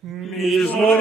Mismo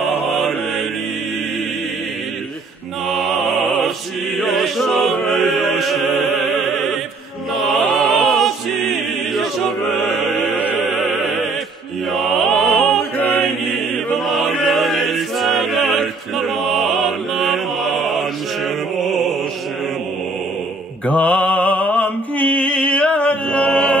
Gam ki eller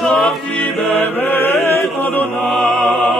Herrschaft, die bewegt Adonai.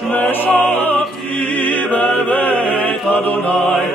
Herrschaft, die bewegt Adonai.